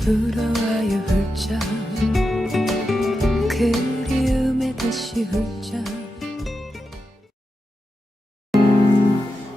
불어와요 훌쩍. 그리움에 다시 훌쩍.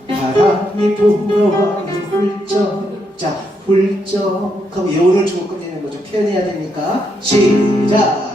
바람이 불어와요 훌쩍. 자 훌쩍 하고 여운을 주고 끝내는 거죠. 표현해야 되니까. 시작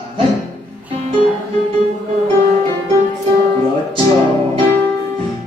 그렇죠.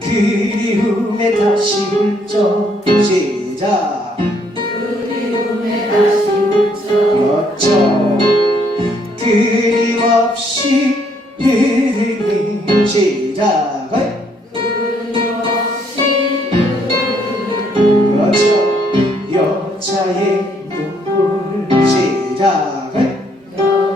그리움에 다시 훌쩍. 시작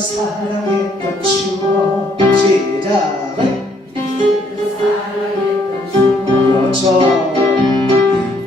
사랑했던 추억 시작 그렇죠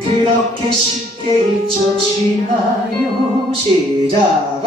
그렇게 쉽게 잊혀지나요? 시작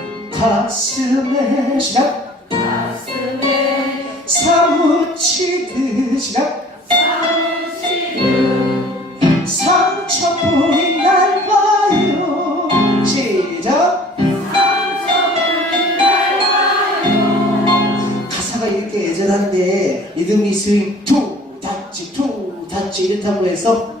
리듬이 스윙 투 닫지 투 닫지 이렇다고 해서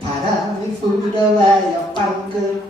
바람이 불어와요 빵긋.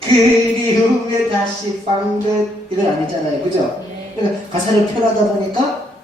그리움에 다시 빵긋. 이건 아니잖아요 그죠? 그러니까 가사를 표현하다 보니까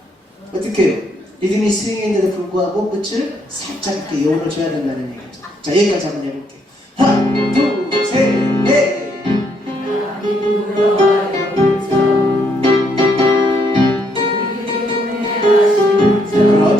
어떻게? 리듬이 스윙인데도 불구하고 끝을 살짝 이렇게 여운을 줘야 된다는 얘기죠. 자 여기까지 한번 해볼게요. 하나 둘셋넷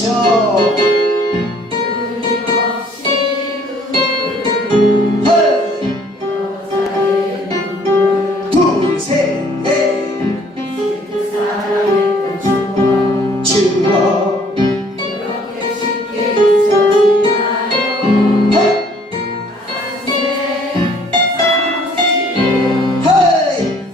그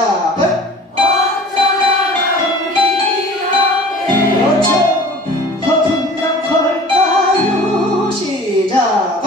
시작 그렇죠 허분한 걸까요 시작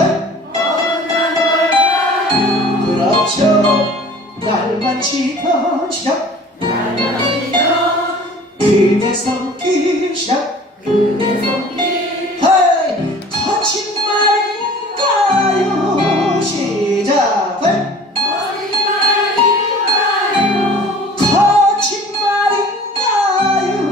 그렇죠. 날만 시작 그대 손길 시작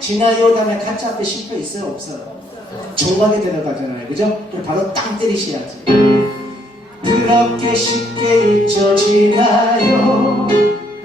지나요 다음에 가짜 앞에 쉼표 있어요 없어요? 정각에 들어가잖아요 그죠? 그럼 바로 땅 때리셔야지. 그렇게 쉽게 잊혀지나요?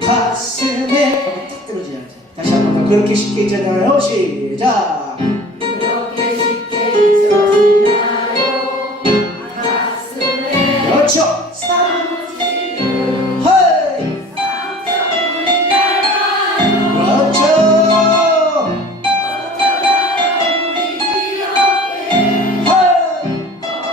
가슴에 탁 때려줘야지. 다시 한 번 더. 그렇게 쉽게 잊잖아요? 시작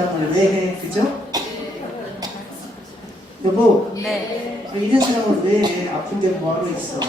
사랑을 왜해 그죠? 여보 네. 이런 사랑을 왜 해? 아픈데 뭐하러 있어